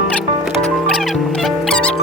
フフフフ。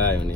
哎兄弟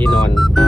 ที่นอน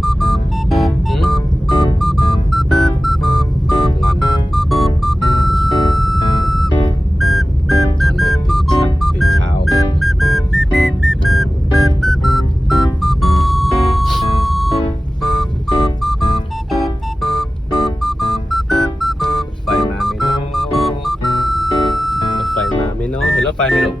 Mino. Hello, Pamino.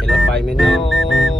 Hello, Pamino.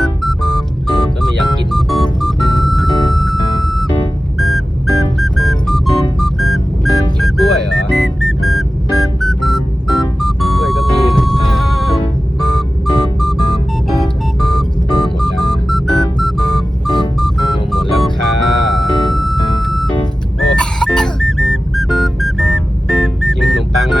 ตังไหม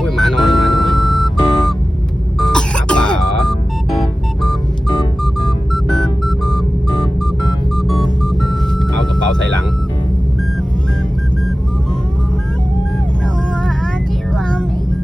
อุ้ยหมาน้อยหมาน้อยหมาป่าเอากระเป๋าใส่หลัง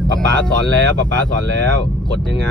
ป๊าป๊าสอนแล้วป๊าป๊าสอนแล้ว กดยังไง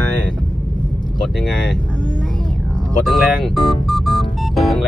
กดยังไง กดแรงกดแร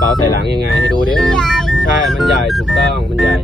ระเป๋าใส่หลังยังไงให้ดูดินี่ใหญ่ใช่ มันใหญ่ถูกต้อง มันใหญ่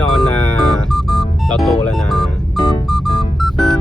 นอนนะเราโตแล้วนะ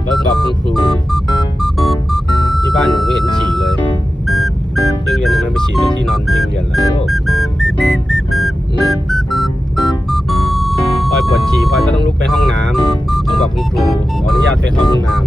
เริ่มบอกคุณครูที่บ้านหนูไม่เห็นฉี่เลยที่โรงเรียนทำไมไปฉี่ในที่นอนที่โรงเรียนล่ะโอ้อืมพอยปวดฉี่พลอยก็ต้องลุกไปห้องน้ำต้องบอกคุณครูขออนุญาตไปเข้าห้องน้ำ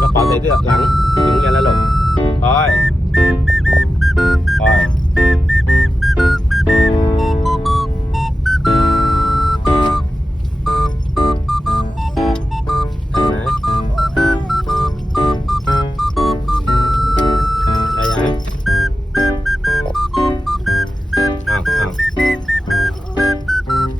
กระเป๋าใส่เสื้อหลังถึงเรียนแล้วหลบพลอย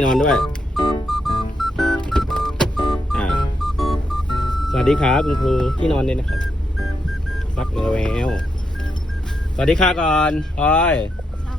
ที่นอนด้วยอ่าสวัสดีครับ คุณครูที่นอนเนี่ยนะครับซักแล้วสวัสดีค่ะก่อนพลอยสวัสดีค่ะ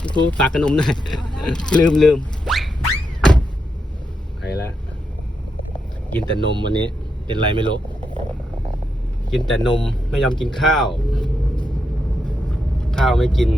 คุณครูฝากขนมหน่อยลืมลืมไปแล้วกินแต่นมวันนี้ เป็นไรไม่รู้กินแต่นมไม่ยอมกินข้าว ข้าวไม่กิน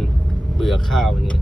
เบื่อข้าววันนี้